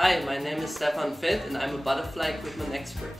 Hi, my name is Stefan Feth and I'm a butterfly equipment expert.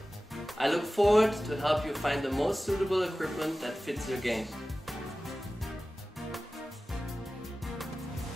I look forward to help you find the most suitable equipment that fits your game.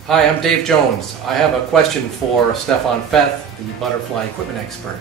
Hi, I'm Dave Jones. I have a question for Stefan Feth, the butterfly equipment expert.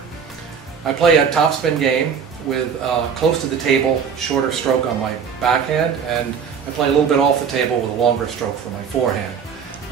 I play a topspin game with uh, close to the table, shorter stroke on my backhand, and I play a little bit off the table with a longer stroke for my forehand.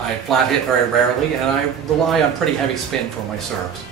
I flat hit very rarely, and I rely on pretty heavy spin for my serves.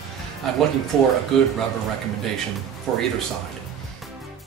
I'm looking for a good rubber recommendation for either side.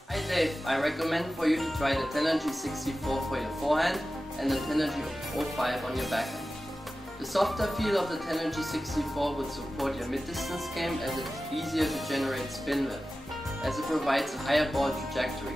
Hi Dave, I recommend for you to try the Tenergy 64 for your forehand and the Tenergy 05 on your backhand. The softer feel of the Tenergy 64 would support your mid-distance game as it's easier to generate spin with, as it provides a higher ball trajectory.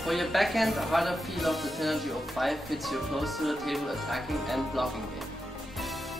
For your backhand, the harder feel of the Tenergy 05 fits your close to the table attacking and blocking game.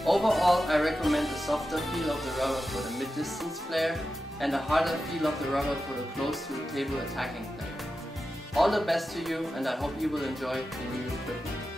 Overall, I recommend the softer feel of the rubber for the mid-distance player and a harder feel of the rubber for the close to the table attacking player. All the best to you and I hope you will enjoy the new equipment.